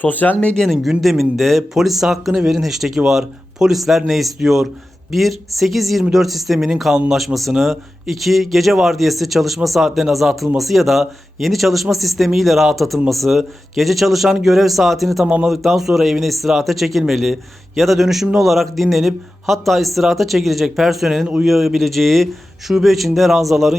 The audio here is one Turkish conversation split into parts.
Sosyal medyanın gündeminde polise hakkını verin hashtag'i var. Polisler ne istiyor? 1. 8-24 sisteminin kanunlaşmasını, 2. Gece vardiyası çalışma saatlerinin azaltılması ya da yeni çalışma sistemiyle rahatlatılması, gece çalışan görev saatini tamamladıktan sonra evine istirahate çekilmeli ya da dönüşümlü olarak dinlenip hatta istirahate çekilecek personelin uyuyabileceği şube içinde ranzaların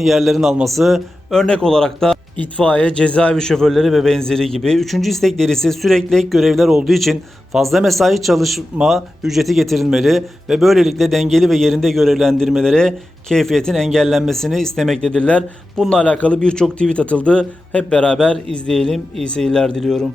yerlerini alması, örnek olarak da itfaiye, cezaevi şoförleri ve benzeri gibi. Üçüncü istekleri ise sürekli ek görevler olduğu için fazla mesai çalışma ücreti getirilmeli ve böylelikle dengeli ve yerinde görevlendirmelere keyfiyetin engellenmesini istemektedirler. Bununla alakalı birçok tweet atıldı. Hep beraber izleyelim. İyi seyirler diliyorum.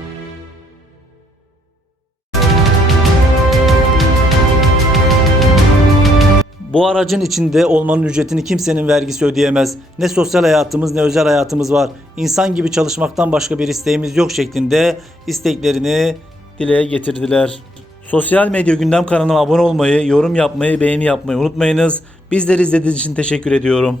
Bu aracın içinde olmanın ücretini kimsenin vergisi ödeyemez. Ne sosyal hayatımız ne özel hayatımız var. İnsan gibi çalışmaktan başka bir isteğimiz yok şeklinde isteklerini dile getirdiler. Sosyal medya gündem kanalına abone olmayı, yorum yapmayı, beğeni yapmayı unutmayınız. Bizleri izlediğiniz için teşekkür ediyorum.